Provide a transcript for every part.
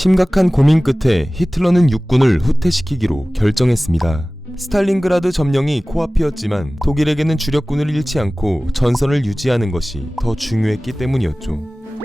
심각한 고민 끝에 히틀러는 육군을 후퇴시키기로 결정했습니다. 스탈린그라드 점령이 코앞이었지만 독일에게는 주력군을 잃지 않고 전선을 유지하는 것이 더 중요했기 때문이었죠.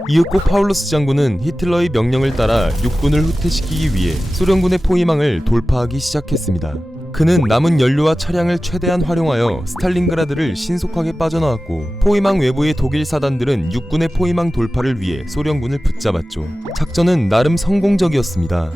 이윽고 파울루스 장군은 히틀러의 명령을 따라 육군을 후퇴시키기 위해 소련군의 포위망을 돌파하기 시작했습니다. 그는 남은 연료와 차량을 최대한 활용하여 스탈린그라드를 신속하게 빠져나왔고 포위망 외부의 독일 사단들은 육군의 포위망 돌파를 위해 소련군을 붙잡았죠. 작전은 나름 성공적이었습니다.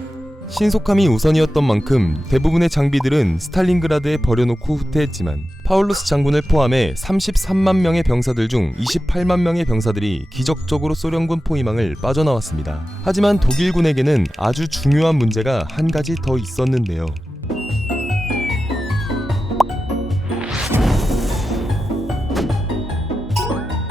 신속함이 우선이었던 만큼 대부분의 장비들은 스탈린그라드에 버려놓고 후퇴했지만 파울루스 장군을 포함해 33만 명의 병사들 중 28만 명의 병사들이 기적적으로 소련군 포위망을 빠져나왔습니다. 하지만 독일군에게는 아주 중요한 문제가 한 가지 더 있었는데요.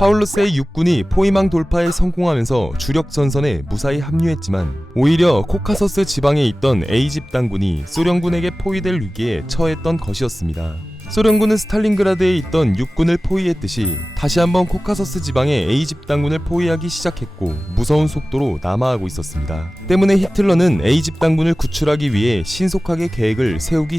파울루스의 육군이 포위망 돌파에 성공하면서 주력 전선에 무사히 합류했지만 오히려 코카서스 지방에 있던 A 집단군이 소련군에게 포위될 위기에 처했던 것이었습니다. 소련군은 스탈린그라드에 있던 육군을 포위했듯이 다시 한번 코카서스 지방의 A 집단군을 포위하기 시작했고 무서운 속도로 남하하고 있었습니다. 때문에 히틀러는 A 집단군을 구출하기 위해 신속하게 계획을 세우기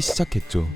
시작했죠.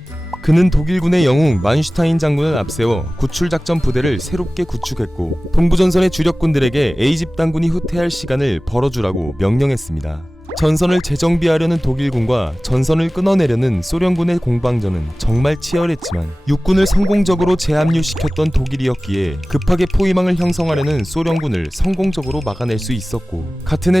그는 독일군의 영웅 만슈타인 장군을 앞세워 구출 작전 부대를 새롭게 구축했고 동부전선의 주력군들에게 A 집단군이 후퇴할 시간을 벌어주라고 명령했습니다. 전선을 재정비하려는 독일군과 전선을 끊어내려는 소련군의 공방전은 정말 치열했지만 육군을 성공적으로 재합류시켰던 독일이었기에 급하게 포위망을 형성하려는 소련군을 성공적으로 막아낼 수 있었고 같은 해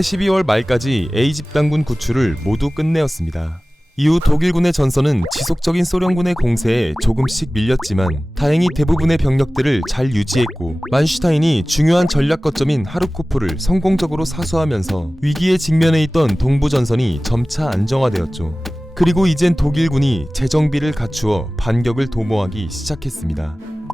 12월 말까지 A 집단군 구출을 모두 끝내었습니다. 이후 독일군의 전선은 지속적인 소련군의 공세에 조금씩 밀렸지만 다행히 대부분의 병력들을 잘 유지했고 만슈타인이 중요한 전략 거점인 하르코프를 성공적으로 사수하면서 위기에 직면해 있던 동부 전선이 점차 안정화되었죠. 그리고 이젠 독일군이 재정비를 갖추어 반격을 도모하기 시작했습니다.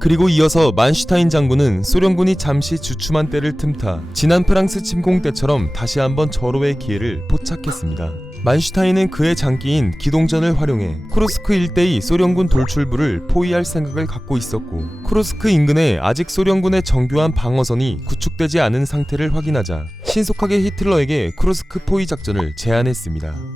그리고 이어서 만슈타인 장군은 소련군이 잠시 주춤한 때를 틈타 지난 프랑스 침공 때처럼 다시 한번 절호의 기회를 포착했습니다. 만슈타인은 그의 장기인 기동전을 활용해 쿠르스크 일대의 소련군 돌출부를 포위할 생각을 갖고 있었고 쿠르스크 인근에 아직 소련군의 정교한 방어선이 구축되지 않은 상태를 확인하자 신속하게 히틀러에게 쿠르스크 포위 작전을 제안했습니다.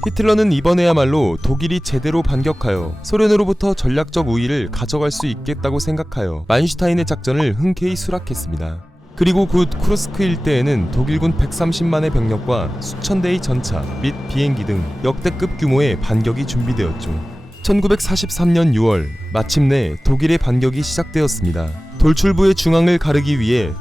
히틀러는 이번에야말로 독일이 제대로 반격하여 소련으로부터 전략적 우위를 가져갈 수 있겠다고 생각하여 만슈타인의 작전을 흔쾌히 수락했습니다. 그리고 곧 쿠르스크 일대에는 독일군 130만의 병력과 수천 대의 전차 및 비행기 등 역대급 규모의 반격이 준비되었죠. 1943년 6월 마침내 독일의 반격이 시작되었습니다. 돌출부의 중앙을 가르기 위해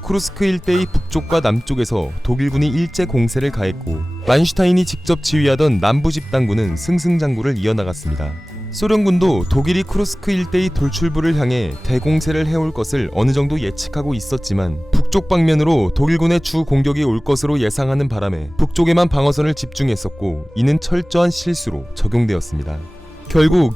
쿠르스크 일대의 북쪽과 남쪽에서 독일군이 일제 공세를 가했고 만슈타인이 직접 지휘하던 남부 집단군은 승승장구를 이어나갔습니다. 소련군도 독일이 쿠르스크 일대의 돌출부를 향해 대공세를 해올 것을 어느 정도 예측하고 있었지만 북쪽 방면으로 독일군의 주 공격이 올 것으로 예상하는 바람에 북쪽에만 방어선을 집중했었고 이는 철저한 실수로 적용되었습니다. 결국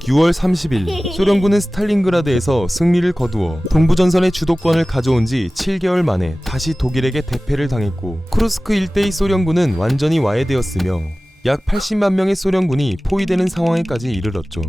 6월 30일 소련군은 스탈린그라드에서 승리를 거두어 동부전선의 주도권을 가져온 지 7개월 만에 다시 독일에게 대패를 당했고 쿠르스크 일대의 소련군은 완전히 와해되었으며 약 80만 명의 소련군이 포위되는 상황에까지 이르렀죠.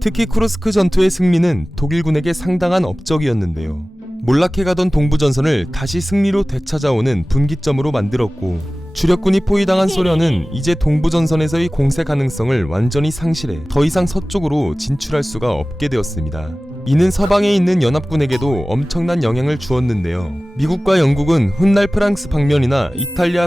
특히 쿠르스크 전투의 승리는 독일군에게 상당한 업적이었는데요. 몰락해가던 동부전선을 다시 승리로 되찾아오는 분기점으로 만들었고 주력군이 포위당한 소련은 이제 동부전선에서의 공세 가능성을 완전히 상실해 더 이상 서쪽으로 진출할 수가 없게 되었습니다. 이는 서방에 있는 연합군에게도 엄청난 영향을 주었는데요. 미국과 영국은 훗날 프랑스 방면이나 이탈리아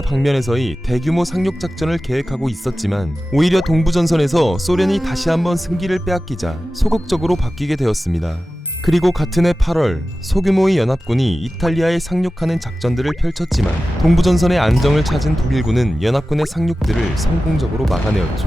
방면에서의 대규모 상륙 작전을 계획하고 있었지만 오히려 동부전선에서 소련이 다시 한번 승기를 빼앗기자 소극적으로 바뀌게 되었습니다. 그리고 같은 해 8월 소규모의 연합군이 이탈리아에 상륙하는 작전들을 펼쳤지만 동부전선의 안정을 찾은 독일군은 연합군의 상륙들을 성공적으로 막아내었죠.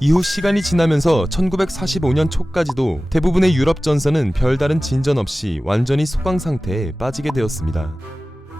이후 시간이 지나면서 1945년 초까지도 대부분의 유럽 전선은 별다른 진전 없이 완전히 소강 상태에 빠지게 되었습니다.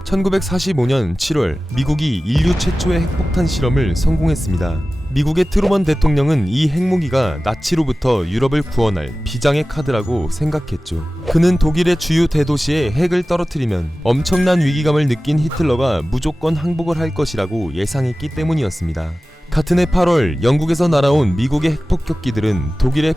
1945년 7월 미국이 인류 최초의 핵폭탄 실험을 성공했습니다. 미국의 트루먼 대통령은 이 핵무기가 나치로부터 유럽을 구원할 비장의 카드라고 생각했죠. 그는 독일의 주요 대도시에 핵을 떨어뜨리면 엄청난 위기감을 느낀 히틀러가 무조건 항복을 할 것이라고 예상했기 때문이었습니다. 같은 해 8월 영국에서 날아온 미국의 핵폭격기들은 독일의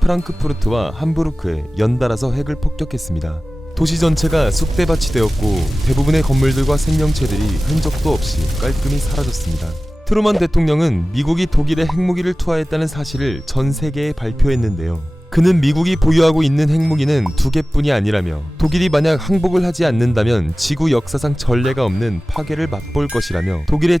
프랑크푸르트와 함부르크에 연달아서 핵을 폭격했습니다. 도시 전체가 쑥대밭이 되었고 대부분의 건물들과 생명체들이 흔적도 없이 깔끔히 사라졌습니다. 트루먼 대통령은 미국이 독일에 핵무기를 투하했다는 사실을 전 세계에 발표했는데요. 그는 미국이 보유하고 있는 핵무기는 두 개뿐이 아니라며 독일이 만약 항복을 하지 않는다면 지구 역사상 전례가 없는 파괴를 맛볼 것이라며 독일의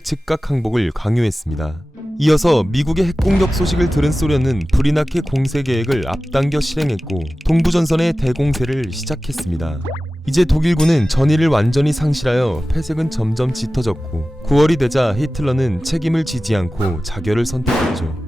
즉각 항복을 강요했습니다. 이어서 미국의 핵공격 소식을 들은 소련은 나게 공세 계획을 앞당겨 실행했고 동부전선의 대공세를 시작했습니다. 이제 독일군은 전의를 완전히 상실하여 패색은 점점 짙어졌고 9월이 되자 히틀러는 책임을 지지 않고 자결을 선택했죠.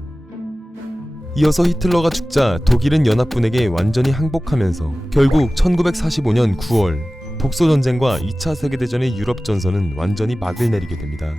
이어서 히틀러가 죽자 독일은 연합군에게 완전히 항복하면서 결국 1945년 9월 독소 전쟁과 2차 세계대전의 유럽 전선은 완전히 막을 내리게 됩니다.